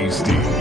tasty.